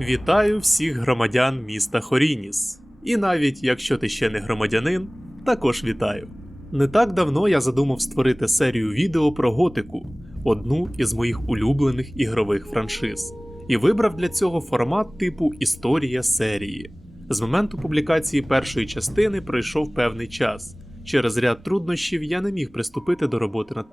Вітаю всіх громадян міста Хорініс. І навіть якщо ти ще не громадянин, також вітаю. Не так давно я задумав створити серію відео про готику, одну із моїх улюблених ігрових франшиз, і вибрав для цього формат типу Історія серії. З моменту публікації першої частини пройшов певний час. Через ряд труднощів я не міг приступити до роботи над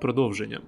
продовженням.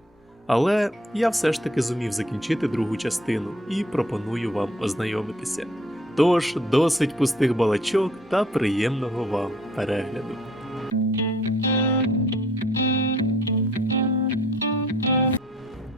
Але я все ж таки зумів закінчити другу частину і пропоную вам ознайомитися. Тож, досить пустих балачок та приємного вам перегляду.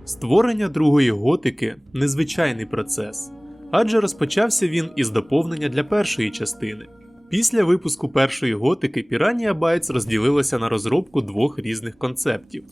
Створення другої готики незвичайний процес, адже розпочався він із доповнення для першої частини. Після випуску першої готики Piranha Bytes розділилася на розробку двох різних концептів.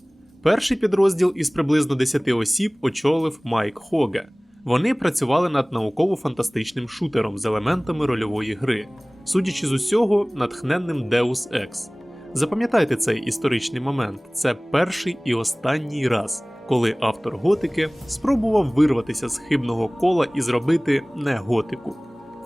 Перший підрозділ із приблизно 10 осіб очолив Майк Хога. Вони працювали над науково-фантастичним шутером з елементами рольової гри, судячи з усього, натхненним Deus Ex. Запам'ятайте цей історичний момент, це перший і останній раз, коли автор готики спробував вирватися з хибного кола і зробити не готику.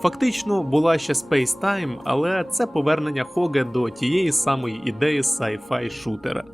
Фактично була ще Space Time, але це повернення Хога до тієї самої ідеї sci-fi шутера.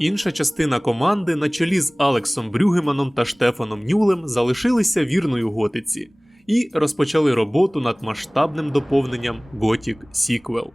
Інша частина команди на чолі з Алексом Брюгеманом та Штефаном Нюлем залишилися вірною готиці і розпочали роботу над масштабним доповненням Gothic Sequel.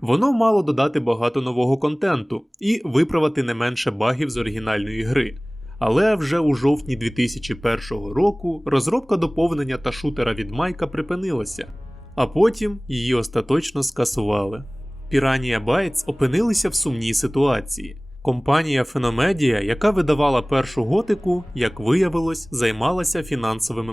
Воно мало додати багато нового контенту і виправити не менше багів з оригінальної гри. Але вже у жовтні 2001 року розробка доповнення та шутера від Майка припинилася, а потім її остаточно скасували. Piranha Bytes опинилися в сумній ситуації. Компанія Феномедія, яка видавала першу готику, як виявилось, займалася фінансовими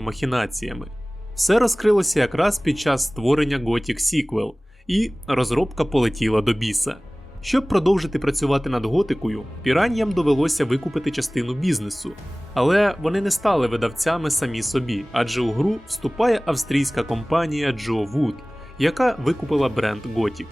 махінаціями. Все розкрилося якраз під час створення Gothic Sequel, і розробка полетіла до біса. Щоб продовжити працювати над готикою, піранням довелося викупити частину бізнесу, але вони не стали видавцями самі собі, адже у гру вступає австрійська компанія Joe Wood, яка викупила бренд Gothic.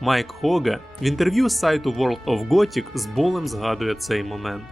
Майк Хога в інтерв'ю з сайту World of Gothic з болем згадує цей момент.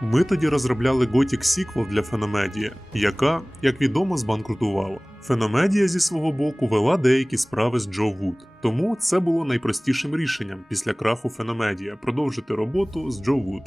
Ми тоді розробляли Gothic Sequel для Феномедія, яка, як відомо, збанкрутувала. Феномедія зі свого боку вела деякі справи з Джо Вуд, тому це було найпростішим рішенням після краху Феномедія продовжити роботу з Джо Вуд.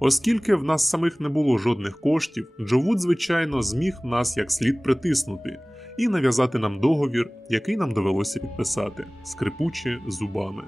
Оскільки в нас самих не було жодних коштів, Джо Вуд, звичайно, зміг нас як слід притиснути і нав'язати нам договір, який нам довелося підписати, скрипучи зубами.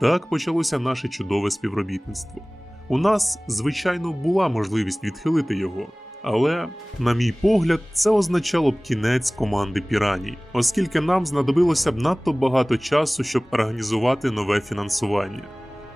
Так почалося наше чудове співробітництво. У нас, звичайно, була можливість відхилити його, але, на мій погляд, це означало б кінець команди Піраній, оскільки нам знадобилося б надто багато часу, щоб організувати нове фінансування.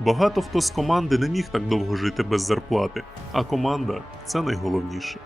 Багато хто з команди не міг так довго жити без зарплати, а команда це найголовніше.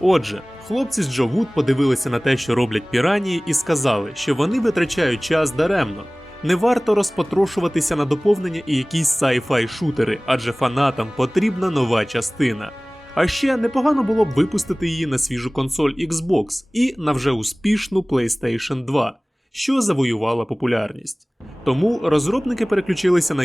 Отже, хлопці з Джо Вуд подивилися на те, що роблять піранії, і сказали, що вони витрачають час даремно. Не варто розпотрошуватися на доповнення і якісь sci-fi шутери, адже фанатам потрібна нова частина. А ще непогано було б випустити її на свіжу консоль Xbox і на вже успішну PlayStation 2, що завоювала популярність. Тому розробники переключилися на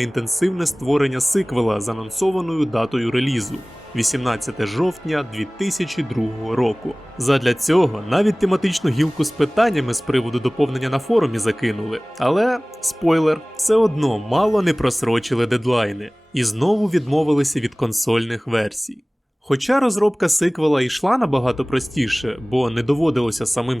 інтенсивне створення сиквела з анонсованою датою релізу 18 жовтня 2002 року. Задля цього навіть тематичну гілку з питаннями з приводу доповнення на форумі закинули. Але спойлер, все одно мало не просрочили дедлайни і знову відмовилися від консольних версій. Хоча розробка сиквела йшла набагато простіше, бо не доводилося самим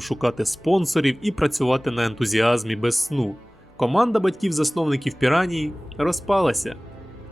шукати спонсорів і працювати на ентузіазмі без сну, команда батьків-засновників Піранії розпалася.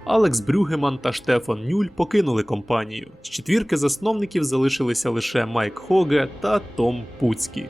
Алекс Брюгеман та Штефан Нюль покинули компанію. З четвірки засновників залишилися лише Майк Хоге та Том Пуцький.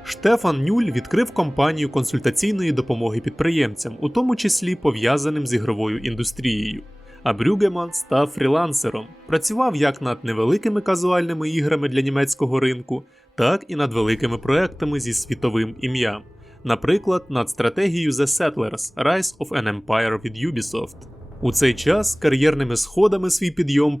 Штефан Нюль відкрив компанію консультаційної допомоги підприємцям, у тому числі пов'язаним з ігровою індустрією. А Брюгеман став фрілансером, працював як над невеликими казуальними іграми для німецького ринку, так і над великими проектами зі світовим ім'ям, наприклад, над стратегією The Settlers Rise of an Empire від Ubisoft. У цей час кар'єрними сходами свій підйом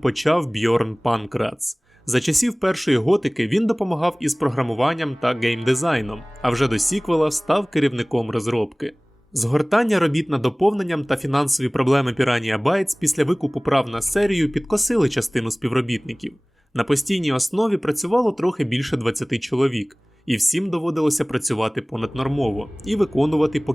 почав Бьорн Панкрац. За часів першої готики він допомагав із програмуванням та геймдизайном, а вже до сіквела став керівником розробки. Згортання робіт над доповненням та фінансові проблеми Piranha Bytes після викупу прав на серію підкосили частину співробітників. На постійній основі працювало трохи більше 20 чоловік, і всім доводилося працювати понаднормово і виконувати по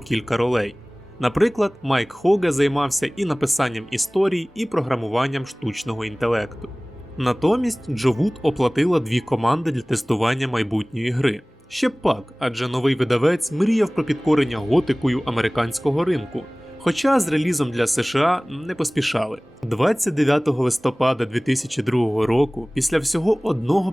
кілька ролей. Наприклад, Майк Хога займався і написанням історій, і програмуванням штучного інтелекту. Натомість Джо Вуд оплатила дві команди для тестування майбутньої гри. Ще пак, адже новий видавець мріяв про підкорення готикою американського ринку, хоча з релізом для США не поспішали. 29 листопада 2002 року, після всього одного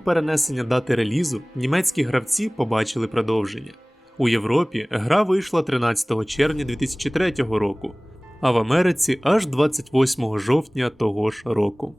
перенесення дати релізу, німецькі гравці побачили продовження. У Європі гра вийшла 13 червня 2003 року, а в Америці аж 28 жовтня того ж року.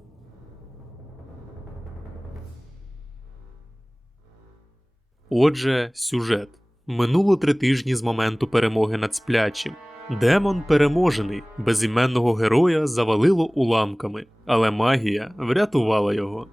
Отже, сюжет. Минуло три тижні з моменту перемоги над сплячим. Демон переможений, безіменного героя завалило уламками, але магія врятувала його.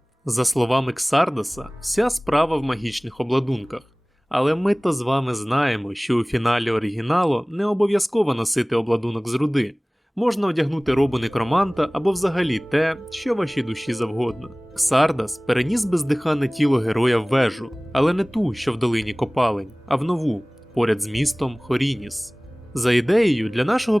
За словами Ксардаса, вся справа в магічних обладунках. Але ми то з вами знаємо, що у фіналі оригіналу не обов'язково носити обладунок з руди. Можна одягнути робу некроманта або взагалі те, що вашій душі завгодно. Ксардас переніс бездихане тіло героя в вежу, але не ту, що в долині копалень, а в нову, поряд з містом Хорініс. За ідеєю, для нашого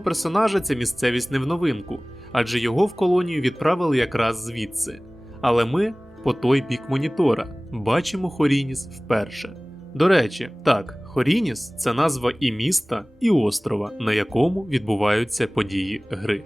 персонажа ця місцевість не в новинку, адже його в колонію відправили якраз звідси. Але ми, по той бік монітора, бачимо Хорініс вперше. До речі, так, Хорініс це назва і міста, і острова, на якому відбуваються події гри.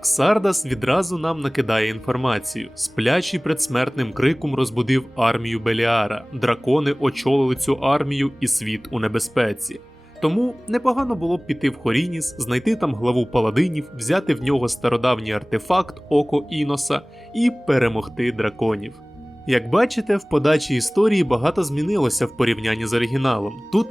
Ксардас відразу нам накидає інформацію. Сплячий предсмертним криком розбудив армію Беліара. Дракони очолили цю армію і світ у небезпеці. Тому непогано було б піти в Хорініс, знайти там главу паладинів, взяти в нього стародавній артефакт Око Іноса і перемогти драконів. Як бачите, в подачі історії багато змінилося в порівнянні з оригіналом. Тут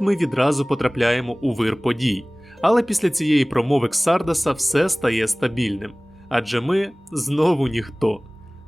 ми відразу потрапляємо у вир подій. Але після цієї промови Ксардаса все стає стабільним. Адже ми знову ніхто.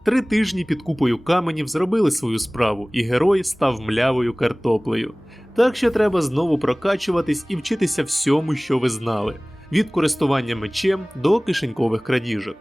Три тижні під купою каменів зробили свою справу, і герой став млявою картоплею. Так що треба знову прокачуватись і вчитися всьому, що ви знали, від користування мечем до кишенькових крадіжок.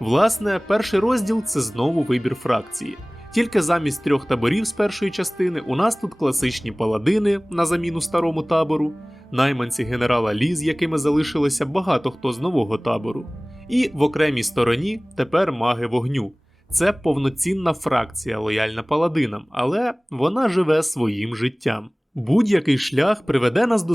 Власне, перший розділ це знову вибір фракції. Тільки замість трьох таборів з першої частини у нас тут класичні паладини на заміну старому табору, найманці генерала Лі, з якими залишилося багато хто з нового табору. І в окремій стороні тепер маги вогню. Це повноцінна фракція лояльна паладинам, але вона живе своїм життям. Будь-який шлях приведе нас до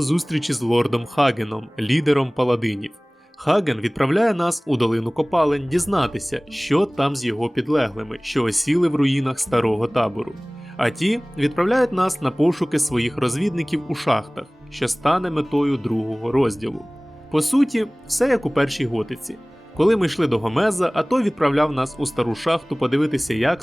зустрічі з лордом Хагеном, лідером паладинів. Хаген відправляє нас у долину копалень дізнатися, що там з його підлеглими, що осіли в руїнах старого табору. А ті відправляють нас на пошуки своїх розвідників у шахтах, що стане метою другого розділу. По суті, все як у першій готиці. Коли ми йшли до Гомеза, АТО відправляв нас у стару шахту подивитися, як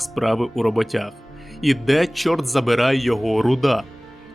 справи у роботях. І де, чорт забирай його руда.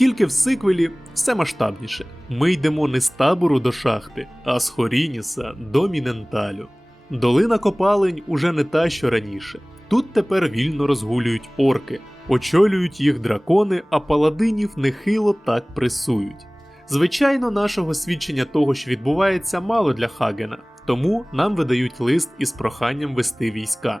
Тільки в сиквелі все масштабніше. Ми йдемо не з табору до шахти, а з Хорініса до Міненталю. Долина копалень уже не та, що раніше. Тут тепер вільно розгулюють орки, очолюють їх дракони, а паладинів нехило так пресують. Звичайно, нашого свідчення того, що відбувається, мало для Хагена, тому нам видають лист із проханням вести війська.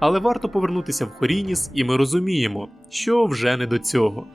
Але варто повернутися в Хорініс, і ми розуміємо, що вже не до цього.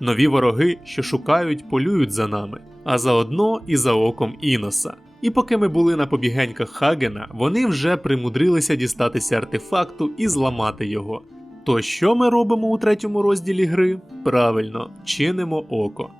Нові вороги, що шукають, полюють за нами, а заодно і за оком Іноса. І поки ми були на побігеньках Хагена, вони вже примудрилися дістатися артефакту і зламати його. То що ми робимо у третьому розділі гри? Правильно, чинимо око.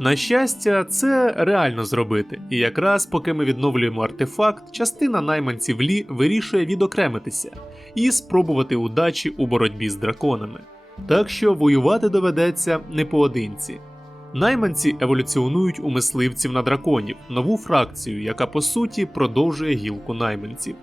На щастя, це реально зробити, і якраз поки ми відновлюємо артефакт, частина найманців Лі вирішує відокремитися і спробувати удачі у боротьбі з драконами. Так що воювати доведеться не поодинці. Найманці еволюціонують у мисливців на драконів, нову фракцію, яка по суті продовжує гілку найманців.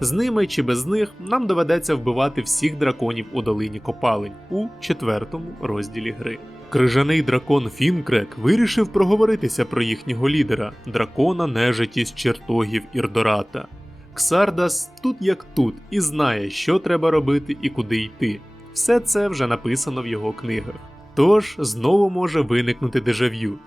З ними чи без них нам доведеться вбивати всіх драконів у долині копалень у четвертому розділі гри. Крижаний дракон Фінкрек вирішив проговоритися про їхнього лідера, дракона нежиті з чертогів Ірдората. Ксардас тут як тут і знає, що треба робити і куди йти. Все це вже написано в його книгах. Тож знову може виникнути дежав'ю.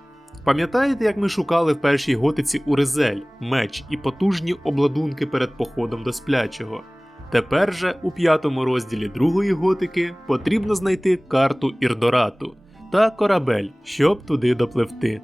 Пам'ятаєте, як ми шукали в першій готиці Уризель, меч і потужні обладунки перед походом до сплячого? Тепер же у п'ятому розділі другої готики потрібно знайти карту Ірдорату, та корабель, щоб туди допливти.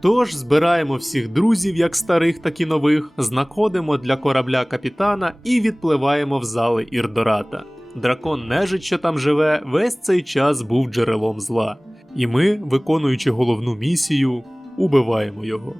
Тож збираємо всіх друзів, як старих, так і нових, знаходимо для корабля капітана і відпливаємо в зали Ірдората. Дракон нежить, що там живе, весь цей час був джерелом зла. І ми, виконуючи головну місію, убиваємо його.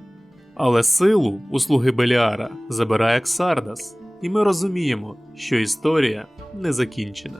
Але силу у слуги Беліара забирає Ксардас, і ми розуміємо, що історія не закінчена.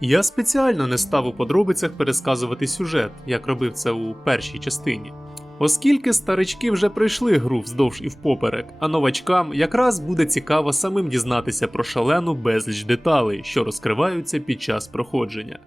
Я спеціально не став у подробицях пересказувати сюжет, як робив це у першій частині. Оскільки старички вже пройшли гру вздовж і впоперек, а новачкам якраз буде цікаво самим дізнатися про шалену безліч деталей, що розкриваються під час проходження.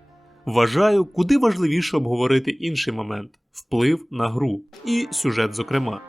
Вважаю, куди важливіше обговорити інший момент вплив на гру і сюжет, зокрема,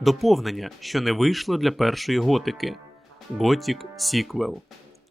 доповнення, що не вийшло для першої готики Gothic Sequel.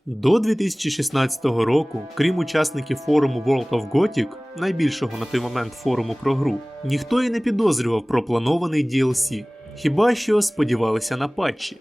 До 2016 року, крім учасників форуму World of Gothic, найбільшого на той момент форуму про гру, ніхто і не підозрював про планований DLC, хіба що сподівалися на патчі.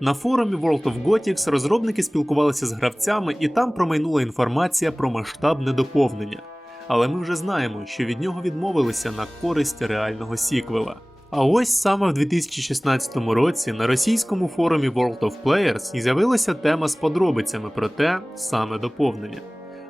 На форумі World of Gothics розробники спілкувалися з гравцями, і там промайнула інформація про масштабне доповнення. Але ми вже знаємо, що від нього відмовилися на користь реального сіквела. А ось саме в 2016 році на російському форумі World of Players з'явилася тема з подробицями про те саме доповнення.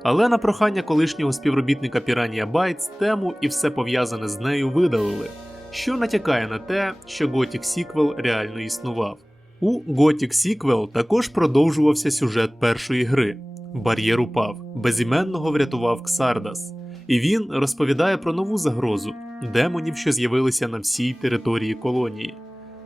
Але на прохання колишнього співробітника Piranha Bytes тему і все пов'язане з нею видалили, що натякає на те, що Gothic Sequel реально існував. У Gothic Sequel також продовжувався сюжет першої гри. Бар'єр упав, безіменного врятував Ксардас, і він розповідає про нову загрозу демонів, що з'явилися на всій території колонії.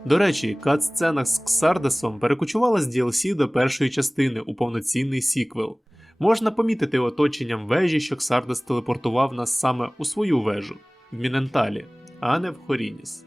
До речі, кат-сцена з Ксардасом перекочувала з DLC до першої частини у повноцінний сіквел. Можна помітити оточенням вежі, що Ксардас телепортував нас саме у свою вежу в Міненталі, а не в Хорініс.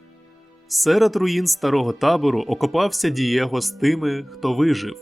Серед руїн старого табору окопався Дієго з тими, хто вижив.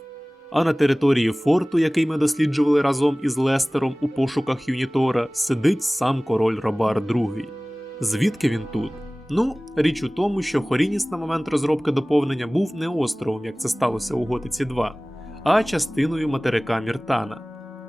А на території форту, який ми досліджували разом із Лестером у пошуках Юнітора, сидить сам король Робар II. Звідки він тут? Ну, річ у тому, що Хорініс на момент розробки доповнення був не островом, як це сталося у Готиці 2, а частиною материка Міртана.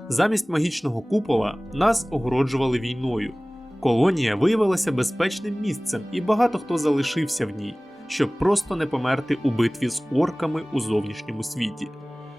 Замість магічного купола нас огороджували війною. Колонія виявилася безпечним місцем, і багато хто залишився в ній, щоб просто не померти у битві з орками у зовнішньому світі.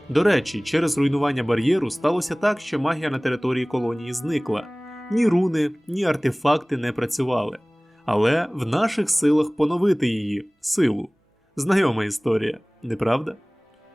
До речі, через руйнування бар'єру сталося так, що магія на території колонії зникла. Ні руни, ні артефакти не працювали. Але в наших силах поновити її силу. Знайома історія, неправда?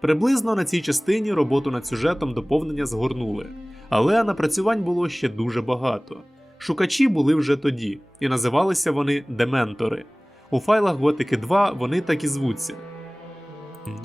Приблизно на цій частині роботу над сюжетом доповнення згорнули, але напрацювань було ще дуже багато. Шукачі були вже тоді, і називалися вони Дементори. У файлах Готики 2 вони так і звуться.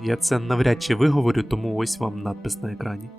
Я це навряд чи виговорю, тому ось вам надпис на екрані.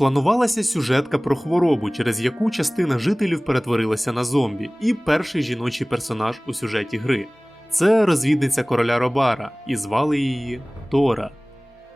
Планувалася сюжетка про хворобу, через яку частина жителів перетворилася на зомбі, і перший жіночий персонаж у сюжеті гри. Це розвідниця короля Робара, і звали її Тора.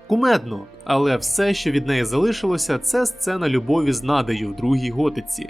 Кумедно, але все, що від неї залишилося, це сцена любові з надею в другій готиці.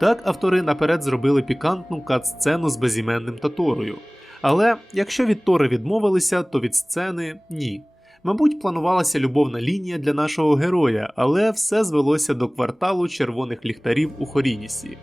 Так автори наперед зробили пікантну кат-сцену з безіменним Таторою. Але якщо від Тори відмовилися, то від сцени ні. Мабуть, планувалася любовна лінія для нашого героя, але все звелося до кварталу червоних ліхтарів у Хорінісі.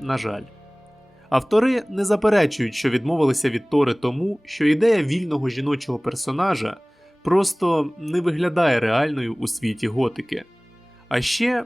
На жаль. Автори не заперечують, що відмовилися від Тори тому, що ідея вільного жіночого персонажа просто не виглядає реальною у світі готики. А ще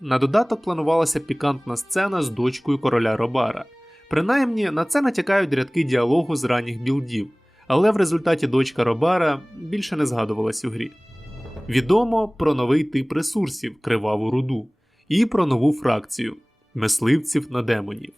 на додаток планувалася пікантна сцена з дочкою короля Робара. Принаймні на це натякають рядки діалогу з ранніх білдів, але в результаті дочка Робара більше не згадувалась у грі. Відомо про новий тип ресурсів криваву руду і про нову фракцію мисливців на демонів.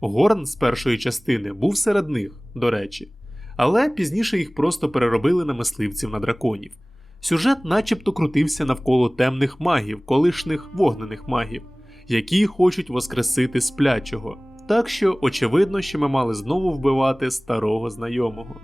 Горн з першої частини був серед них, до речі, але пізніше їх просто переробили на мисливців на драконів. Сюжет начебто крутився навколо темних магів, колишніх вогнених магів, які хочуть воскресити сплячого. Так що очевидно, що ми мали знову вбивати старого знайомого.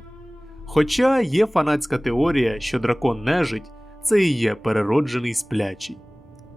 Хоча є фанатська теорія, що дракон нежить це і є перероджений сплячий.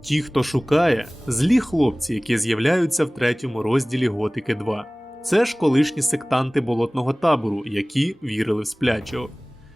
Ті, хто шукає, злі хлопці, які з'являються в третьому розділі Готики 2. Це ж колишні сектанти болотного табору, які вірили в сплячого.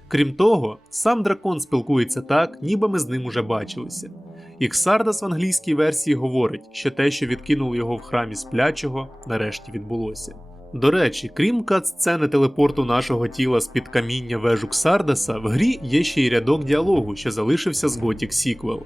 Крім того, сам дракон спілкується так, ніби ми з ним уже бачилися. І Ксардас в англійській версії говорить, що те, що відкинуло його в храмі сплячого, нарешті відбулося. До речі, крім кат-сцени телепорту нашого тіла з-під каміння вежу Ксардаса, в грі є ще й рядок діалогу, що залишився з Gothic Sequel.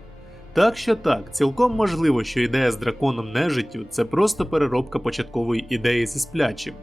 Так що так, цілком можливо, що ідея з драконом нежиттю це просто переробка початкової ідеї зі сплячим.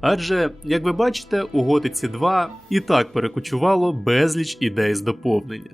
Адже, як ви бачите, у Готиці 2 і так перекочувало безліч ідей з доповнення.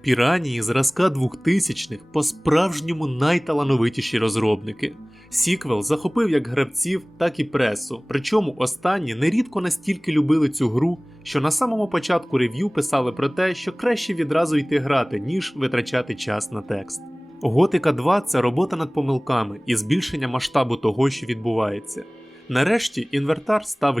Піранії зразка 2000-х по-справжньому найталановитіші розробники. Сіквел захопив як гравців, так і пресу, причому останні нерідко настільки любили цю гру, що на самому початку рев'ю писали про те, що краще відразу йти грати, ніж витрачати час на текст. Готика 2 це робота над помилками і збільшення масштабу того, що відбувається. Нарешті інвертар став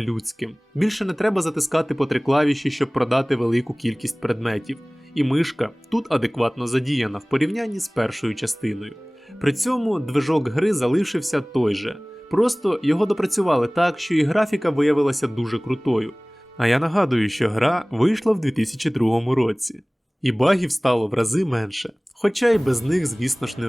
людським. Більше не треба затискати по три клавіші, щоб продати велику кількість предметів, і мишка тут адекватно задіяна в порівнянні з першою частиною. При цьому движок гри залишився той же, просто його допрацювали так, що і графіка виявилася дуже крутою. А я нагадую, що гра вийшла в 2002 році, і багів стало в рази менше, хоча й без них, звісно ж, не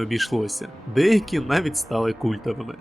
обійшлося, деякі навіть стали культовими.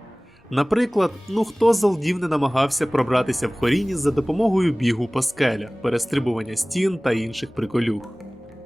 Наприклад, ну хто з олдів не намагався пробратися в хоріні за допомогою бігу по скелях, перестрибування стін та інших приколюх.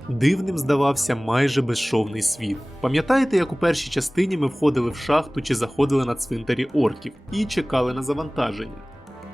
Дивним здавався майже безшовний світ. Пам'ятаєте, як у першій частині ми входили в шахту чи заходили на цвинтарі орків і чекали на завантаження?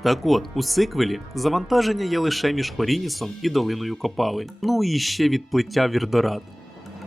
Так от, у сиквелі завантаження є лише між Хорінісом і долиною копалень, ну і ще відплиття Вірдорад.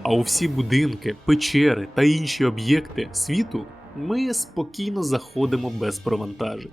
А у всі будинки, печери та інші об'єкти світу ми спокійно заходимо без провантажень.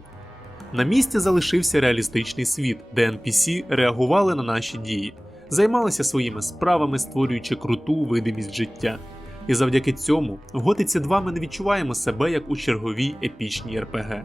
На місці залишився реалістичний світ, де NPC реагували на наші дії, займалися своїми справами, створюючи круту видимість життя. І завдяки цьому в Готиці 2 ми не відчуваємо себе як у черговій епічній РПГ.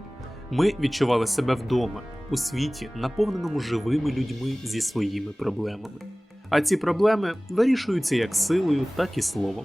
Ми відчували себе вдома, у світі, наповненому живими людьми зі своїми проблемами. А ці проблеми вирішуються як силою, так і словом.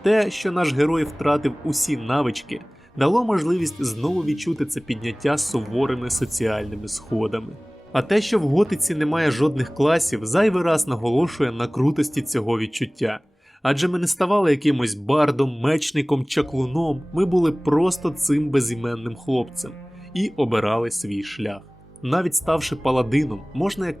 Те, що наш герой втратив усі навички, дало можливість знову відчути це підняття суворими соціальними сходами. А те, що в готиці немає жодних класів, зайвий раз наголошує на крутості цього відчуття. Адже ми не ставали якимось бардом, мечником, чаклуном, ми були просто цим безіменним хлопцем і обирали свій шлях. Навіть ставши паладином, можна як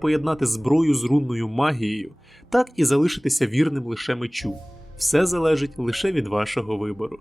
поєднати зброю з рунною магією, так і залишитися вірним лише мечу. Все залежить лише від вашого вибору.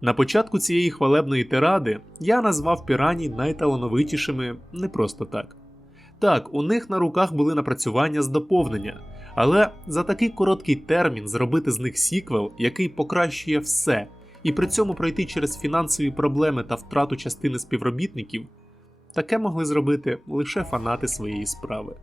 На початку цієї хвалебної тиради я назвав піраній найталановитішими не просто так. Так, у них на руках були напрацювання з доповнення, але за такий короткий термін зробити з них сіквел, який покращує все, і при цьому пройти через фінансові проблеми та втрату частини співробітників, таке могли зробити лише фанати своєї справи.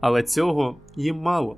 Але цього їм мало.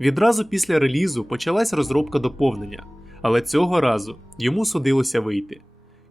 Відразу після релізу почалась розробка доповнення, але цього разу йому судилося вийти.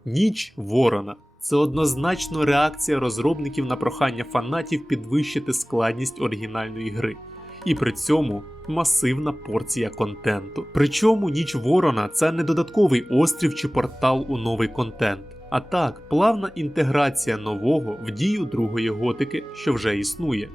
Ніч Ворона це однозначно реакція розробників на прохання фанатів підвищити складність оригінальної гри, і при цьому масивна порція контенту. Причому ніч Ворона це не додатковий острів чи портал у новий контент, а так, плавна інтеграція нового в дію другої готики, що вже існує.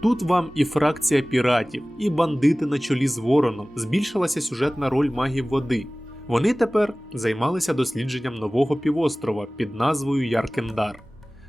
Тут вам і фракція піратів, і бандити на чолі з вороном збільшилася сюжетна роль магів води. Вони тепер займалися дослідженням нового півострова під назвою Яркендар.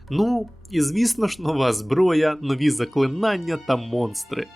Ну, і звісно ж, нова зброя, нові заклинання та монстри.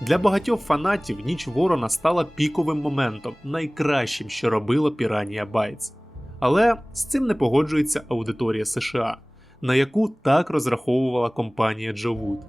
Для багатьох фанатів ніч Ворона стала піковим моментом, найкращим, що робила Piranha Bytes. Але з цим не погоджується аудиторія США, на яку так розраховувала компанія Wood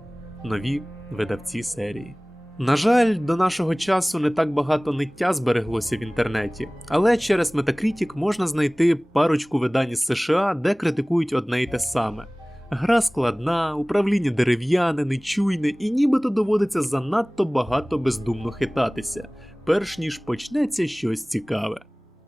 нові видавці серії. На жаль, до нашого часу не так багато ниття збереглося в інтернеті, але через Metacritic можна знайти парочку видань із США, де критикують одне й те саме. Гра складна, управління дерев'яне, нечуйне, і нібито доводиться занадто багато бездумно хитатися, перш ніж почнеться щось цікаве.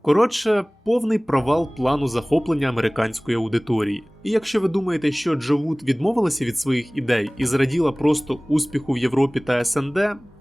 Коротше, повний провал плану захоплення американської аудиторії. І якщо ви думаєте, що Джо Вуд відмовилася від своїх ідей і зраділа просто успіху в Європі та СНД,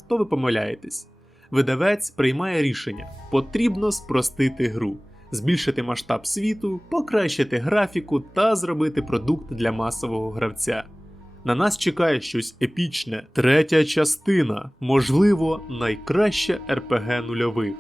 то ви помиляєтесь. Видавець приймає рішення: потрібно спростити гру, збільшити масштаб світу, покращити графіку та зробити продукт для масового гравця. На нас чекає щось епічне, третя частина, можливо, найкраща РПГ нульових.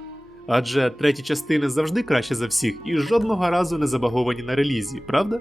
Адже треті частини завжди краще за всіх і жодного разу не забаговані на релізі, правда?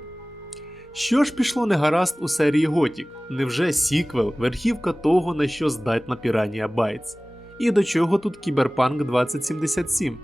Що ж пішло негаразд у серії Готік? Невже сіквел, верхівка того, на що здатна Piranha Bytes? І до чого тут Кіберпанк 2077?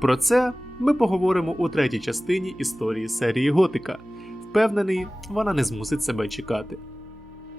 Про це ми поговоримо у третій частині історії серії Готика. Впевнений, вона не змусить себе чекати.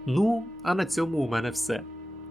Ну, а на цьому у мене все.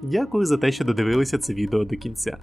Дякую за те, що додивилися це відео до кінця.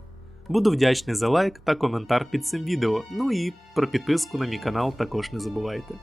Буду вдячний за лайк та коментар під цим відео, ну і про підписку на мій канал також не забувайте.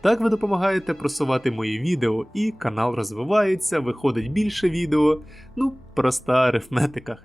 Так ви допомагаєте просувати мої відео, і канал розвивається, виходить більше відео, ну, проста арифметика.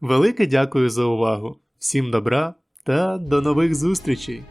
Велике дякую за увагу. Всім добра та до нових зустрічей!